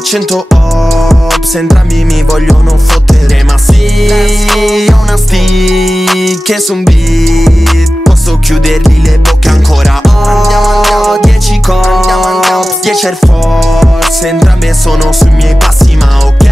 cento ops Entrambi mi vogliono fottere Ma sì, ho una stick su un beat Posso chiudergli le bocche ancora. Ho dieci cops Dieci Air Force Entrambe sono sui miei passi ma ok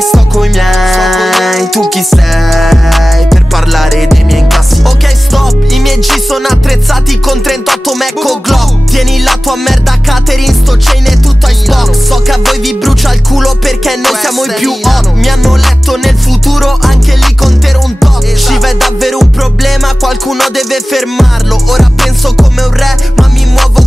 Sto coi miei Tu chi sei per parlare dei miei incassi? Ok stop, i miei G sono attrezzati con 38 Mecco Glock Tieni la tua merda catering, sto chain e tutto Xbox So che a voi vi brucia il culo perché noi siamo i più hot. Mi hanno letto nel futuro, anche lì conterò un top Shiva è davvero un problema, qualcuno deve fermarlo. Ora penso come un re, ma mi muovo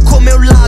come un ladro non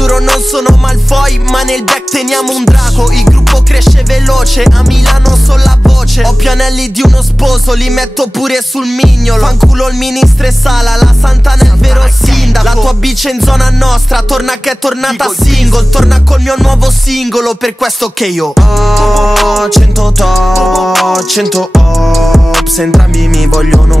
sono Malfoy, ma nel back teniamo un drago. Il gruppo cresce veloce, a Milano so la voce. Ho più anelli di uno sposo, li metto pure sul mignolo. Fanculo il ministro e sala, la Santana è il vero sindaco. La tua bici è in zona nostra, torna che è tornata single. Torna col mio nuovo singolo, per questo che io Ho. Cento top, cento ops Entrambi mi vogliono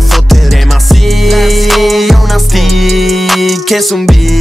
fottere. Ma sì, ho una stick su un beat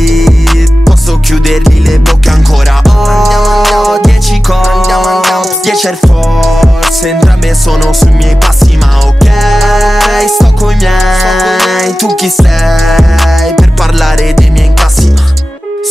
chiudergli le bocche ancora. Ho dieci cops, dieci Air Force Entrambe sono sui miei passi ma ok Sto coi miei, tu chi sei per parlare dei miei incassi?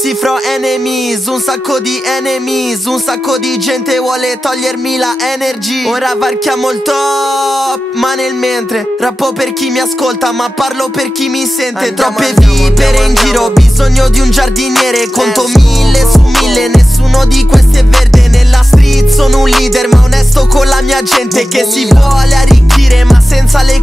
Si fro enemies, un sacco di enemies. Un sacco di gente vuole togliermi la energy. Ora varchiamo il top, ma nel mentre. Rappo per chi mi ascolta, ma parlo per chi mi sente. Andiamo, Troppe andiamo, vipere andiamo, in giro. Bisogno di un giardiniere Conto mille su mille, nessuno di questi è verde Nella street sono un leader, ma onesto con la mia gente Che si vuole arricchire, ma senza le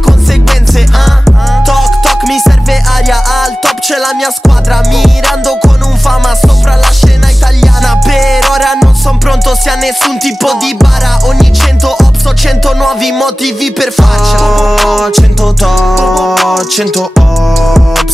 conseguenze ah? Toc toc mi serve aria, al top c'è la mia squadra Mirando con un fama sopra la scena italiana. Per ora non son pronto sia nessun tipo di bara Ogni 100 ops ho 100 nuovi motivi per farcela. Ho cento top, cento ops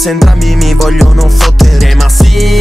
Entrambi mi vogliono fottere Ma sì,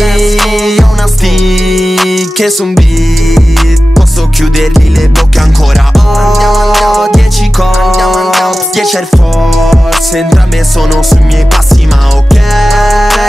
ho una stick su un beat. Posso chiudergli le bocche ancora. Ho dieci cops, dieci Air Force. Entrambe sono sui miei passi ma ok.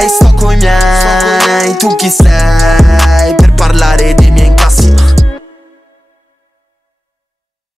Sto coi miei, tu chi sei